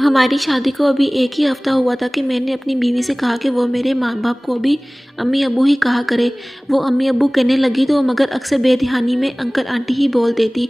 हमारी शादी को अभी एक ही हफ़्ता हुआ था कि मैंने अपनी बीवी से कहा कि वो मेरे माँ बाप को अभी अम्मी अबू ही कहा करे। वो अम्मी अबू कहने लगी तो मगर अक्सर बेदहानी में अंकल आंटी ही बोल देती।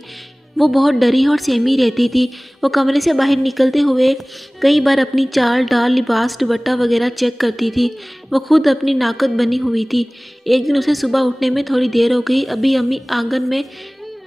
वो बहुत डरी और सहमी रहती थी। वो कमरे से बाहर निकलते हुए कई बार अपनी चाल, डाल, लिबास दुबट्टा वगैरह चेक करती थी। वो खुद अपनी नाकत बनी हुई थी। एक दिन उसे सुबह उठने में थोड़ी देर हो गई। अभी अम्मी आँगन में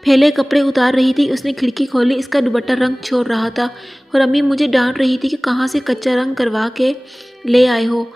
फैले कपड़े उतार रही थी, उसने खिड़की खोली, इसका दुबट्टा रंग छोड़ रहा था और अम्मी मुझे डांट रही थी कि कहाँ से कच्चा रंग करवा के ले आए हो।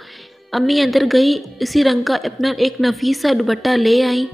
अम्मी अंदर गई, इसी रंग का अपना एक नफीस सा दुबट्टा ले आई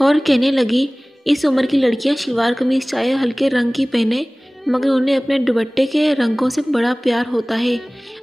और कहने लगी, इस उम्र की लड़कियाँ शलवार कमीज चाहे हल्के रंग की पहने, मगर उन्हें अपने दुबट्टे के रंगों से बड़ा प्यार होता है।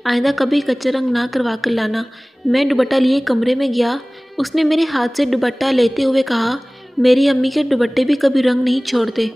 आइंदा कभी कच्चा रंग ना करवा कर लाना। मैं दुबट्टा लिए कमरे में गया, उसने मेरे हाथ से दुबट्टा लेते हुए कहा मेरी अम्मी के दुबट्टे भी कभी रंग नहीं छोड़ते।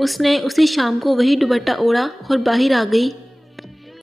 उसने उसी शाम को वही दुबट्टा ओढ़ा और बाहर आ गई।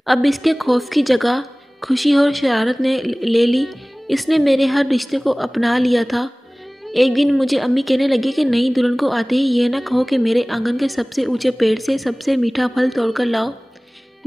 अब इसके खौफ की जगह खुशी और शरारत ने ले ली। इसने मेरे हर रिश्ते को अपना लिया था। एक दिन मुझे अम्मी कहने लगी कि नई दुल्हन को आते ही ये ना कहो कि मेरे आँगन के सबसे ऊँचे पेड़ से सबसे मीठा फल तोड़कर लाओ,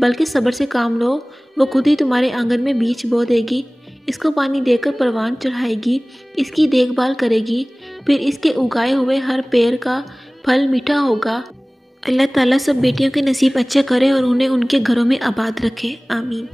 बल्कि सब्र से काम लो। वो खुद ही तुम्हारे आँगन में बीज बो देगी। इसको पानी देकर परवान चढ़ाएगी, इसकी देखभाल करेगी, फिर इसके उगाए हुए हर पेड़ का फल मीठा होगा। अल्लाह ताला सब बेटियों के नसीब अच्छे करे और उन्हें उनके घरों में आबाद रखे। आमीन।